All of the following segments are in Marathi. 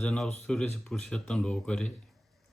माझं नाव सुरेश पुरुषोत्तम लोहकरे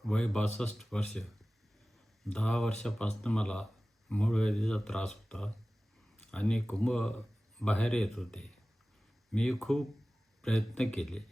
वय बासष्ट वर्ष. दहा वर्षापासून मला मूळव्याधीचा त्रास होता आणि कुंभ बाहेर येत होते. मी खूप प्रयत्न केले.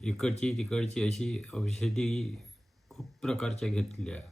इकडची तिकडची अशी औषधी खूप प्रकारच्या घेतल्या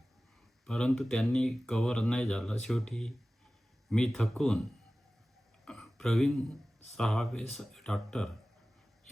परंतु त्यांनी कवर नाही झालं. शेवटी मी थकून प्रवीण सहावे स- डॉक्टर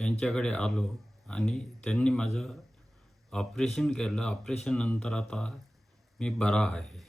यांच्याकडे आलो. आणि त्यांनी माझं ऑपरेशन केलं. ऑपरेशननंतर आता मी बरा आहे.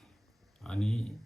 आणि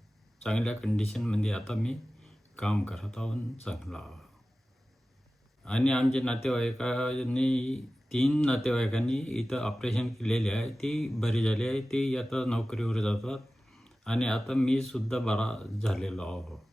चांगल्या कंडिशनमध्ये आता मी काम करत आहोत चांगला आहो. आणि आमच्या नातेवाईकांनी तीन नातेवाईकांनी इथं ऑपरेशन केलेले आहे. ती बरी झाली आहे. ती आता नोकरीवर जातात. आणि आता मी सुद्धा बरा झालेलो आहो.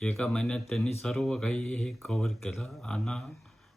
एका महिन्यात त्यांनी सर्व काही हे कवर केलं. आणि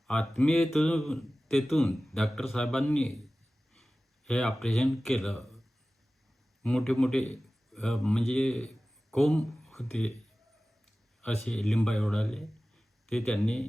आत्मीयतेतून तेथून डॉक्टर साहेबांनी हे ऑपरेशन केलं. मोठे मोठे म्हणजे कोंब होते असे लिंबा एवढाले ते त्यांनी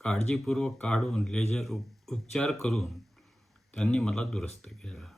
काळजीपूर्वक काढून लेझर उप उपचार करून त्यांनी मला दुरुस्त केला.